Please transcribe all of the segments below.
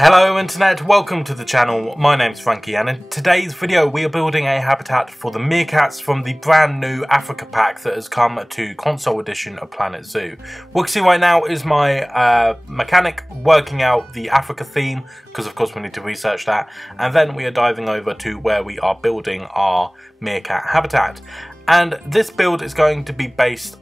Hello Internet, welcome to the channel, my name's Frankie and in today's video we are building a habitat for the meerkats from the brand new Africa pack that has come to console edition of Planet Zoo. What you see right now is my uh, mechanic working out the Africa theme, because of course we need to research that, and then we are diving over to where we are building our meerkat habitat. And this build is going to be based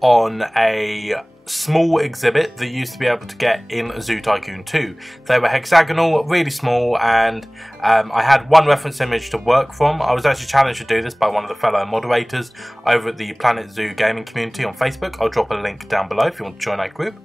on a small exhibit that used to be able to get in Zoo Tycoon 2. They were hexagonal, really small, and um, I had one reference image to work from. I was actually challenged to do this by one of the fellow moderators over at the Planet Zoo gaming community on Facebook. I'll drop a link down below if you want to join that group.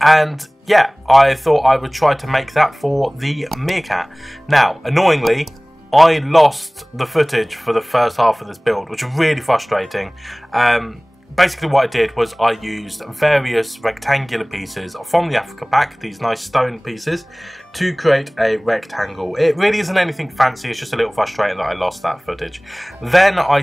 And yeah, I thought I would try to make that for the Meerkat. Now, annoyingly, I lost the footage for the first half of this build, which is really frustrating. Um, basically what I did was I used various rectangular pieces from the Africa pack, these nice stone pieces, to create a rectangle. It really isn't anything fancy, it's just a little frustrating that I lost that footage. Then I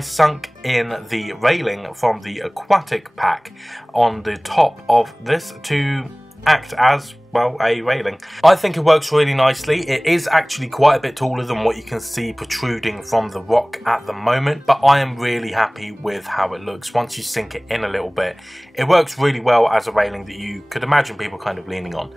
sunk in the railing from the aquatic pack on the top of this to act as well, a railing. I think it works really nicely. It is actually quite a bit taller than what you can see protruding from the rock at the moment, but I am really happy with how it looks once you sink it in a little bit. It works really well as a railing that you could imagine people kind of leaning on.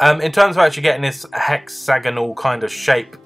Um, in terms of actually getting this hexagonal kind of shape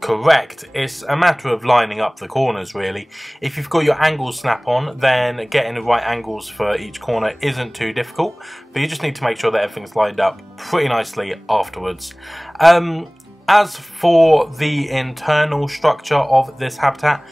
correct. It's a matter of lining up the corners really. If you've got your angles snap on then getting the right angles for each corner isn't too difficult but you just need to make sure that everything's lined up pretty nicely afterwards. Um, as for the internal structure of this habitat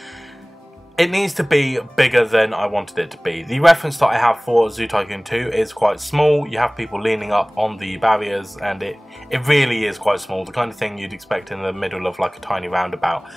it needs to be bigger than I wanted it to be. The reference that I have for Zoo Tycoon 2 is quite small. You have people leaning up on the barriers and it, it really is quite small. The kind of thing you'd expect in the middle of like a tiny roundabout.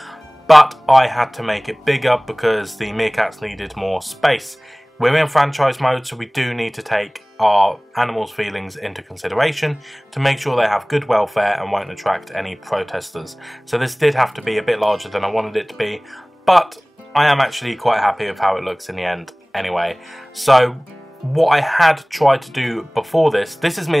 But I had to make it bigger because the meerkats needed more space. We're in franchise mode so we do need to take our animals' feelings into consideration to make sure they have good welfare and won't attract any protesters. So this did have to be a bit larger than I wanted it to be, but I am actually quite happy with how it looks in the end anyway. So what I had tried to do before this, this is me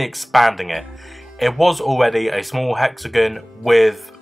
expanding it. It was already a small hexagon with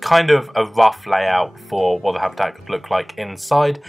kind of a rough layout for what the habitat could look like inside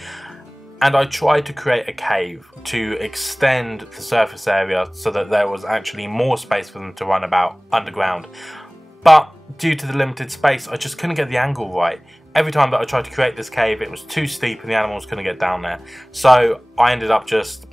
and I tried to create a cave to extend the surface area so that there was actually more space for them to run about underground. But due to the limited space, I just couldn't get the angle right every time that I tried to create this cave, it was too steep and the animals couldn't get down there. So I ended up just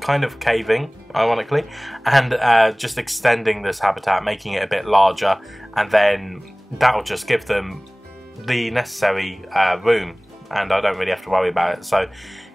kind of caving, ironically, and uh, just extending this habitat, making it a bit larger, and then that'll just give them the necessary uh, room, and I don't really have to worry about it. So,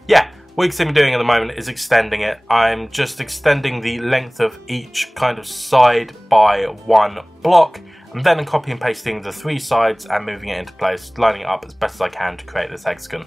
yeah, what me doing at the moment is extending it. I'm just extending the length of each kind of side by one block, and then I'm copy and pasting the three sides and moving it into place, lining it up as best as I can to create this hexagon.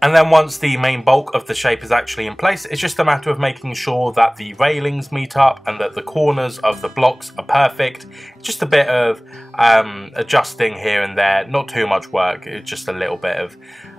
And then once the main bulk of the shape is actually in place, it's just a matter of making sure that the railings meet up and that the corners of the blocks are perfect. Just a bit of um, adjusting here and there, not too much work, it's just a little bit of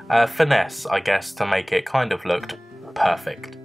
uh, finesse, I guess, to make it kind of looked perfect.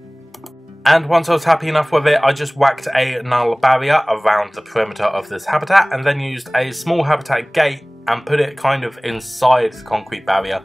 And once I was happy enough with it, I just whacked a null barrier around the perimeter of this habitat and then used a small habitat gate and put it kind of inside the concrete barrier.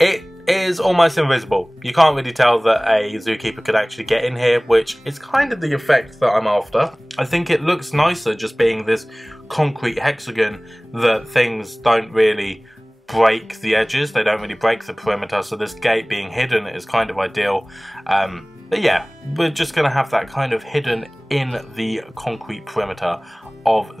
It is almost invisible. You can't really tell that a zookeeper could actually get in here, which is kind of the effect that I'm after. I think it looks nicer just being this concrete hexagon that things don't really break the edges, they don't really break the perimeter, so this gate being hidden is kind of ideal. Um, but yeah, we're just going to have that kind of hidden in the concrete perimeter of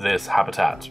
this habitat.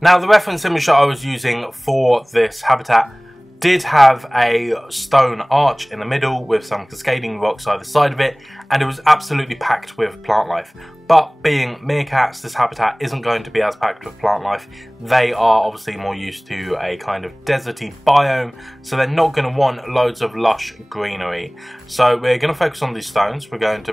Now the reference image that I was using for this habitat did have a stone arch in the middle with some cascading rocks either side of it and it was absolutely packed with plant life. But being meerkats, this habitat isn't going to be as packed with plant life. They are obviously more used to a kind of deserty biome, so they're not going to want loads of lush greenery. So we're going to focus on these stones. We're going to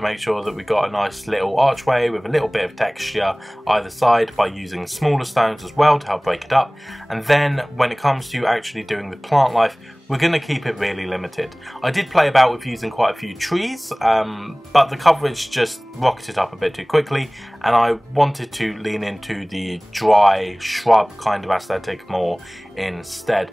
make sure that we've got a nice little archway with a little bit of texture either side by using smaller stones as well to help break it up. And then when it comes to actually doing the plant life life, we're going to keep it really limited. I did play about with using quite a few trees, um, but the coverage just rocketed up a bit too quickly, and I wanted to lean into the dry shrub kind of aesthetic more instead.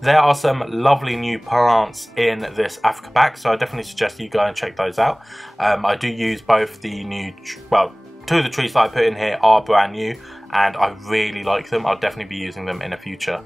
There are some lovely new plants in this Africa pack, so I definitely suggest you go and check those out. Um, I do use both the new, well, two of the trees that I put in here are brand new, and I really like them. I'll definitely be using them in the future.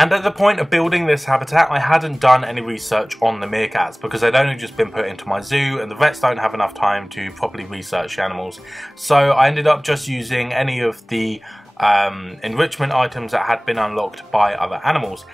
And at the point of building this habitat, I hadn't done any research on the meerkats because they'd only just been put into my zoo and the vets don't have enough time to properly research animals. So I ended up just using any of the um, enrichment items that had been unlocked by other animals.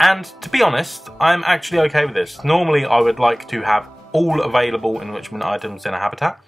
And to be honest, I'm actually okay with this. Normally I would like to have all available enrichment items in a habitat.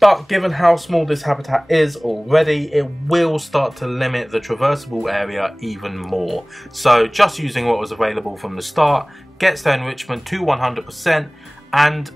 But given how small this habitat is already, it will start to limit the traversable area even more. So just using what was available from the start gets the enrichment to 100% and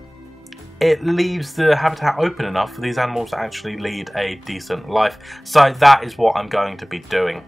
it leaves the habitat open enough for these animals to actually lead a decent life. So that is what I'm going to be doing.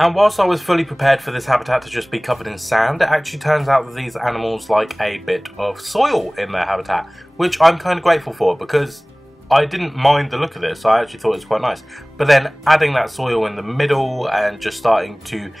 And whilst I was fully prepared for this habitat to just be covered in sand, it actually turns out that these animals like a bit of soil in their habitat, which I'm kind of grateful for because I didn't mind the look of this, I actually thought it was quite nice. But then adding that soil in the middle and just starting to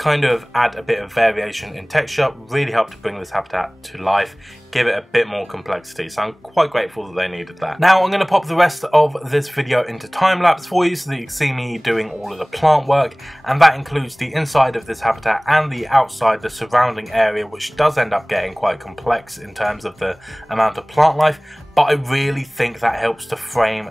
kind of add a bit of variation in texture really helped to bring this habitat to life give it a bit more complexity so I'm quite grateful that they needed that. Now I'm going to pop the rest of this video into time lapse for you so that you can see me doing all of the plant work and that includes the inside of this habitat and the outside the surrounding area which does end up getting quite complex in terms of the amount of plant life but I really think that helps to frame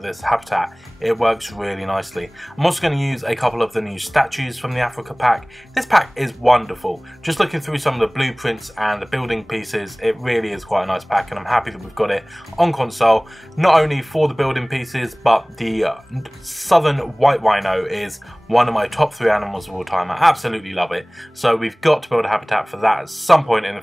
this habitat. It works really nicely. I'm also going to use a couple of the new statues from the Africa pack. This pack is wonderful. Just looking through some of the blueprints and the building pieces, it really is quite a nice pack and I'm happy that we've got it on console, not only for the building pieces, but the uh, southern white rhino is one of my top three animals of all time. I absolutely love it. So we've got to build a habitat for that at some point in the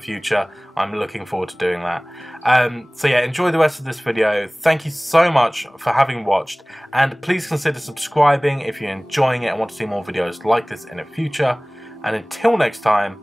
future. I'm looking forward to doing that. Um, so yeah, enjoy the rest of this video. Thank you so much for having watched and please consider subscribing if you're enjoying it and want to see more videos like this in the future. And until next time,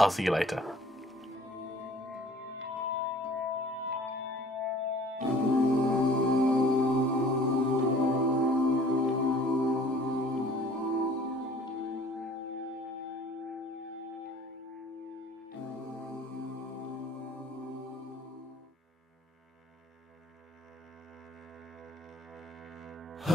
I'll see you later.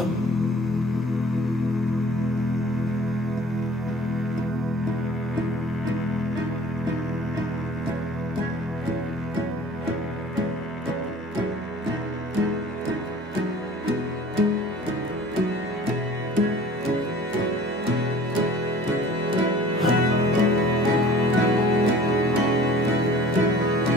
Música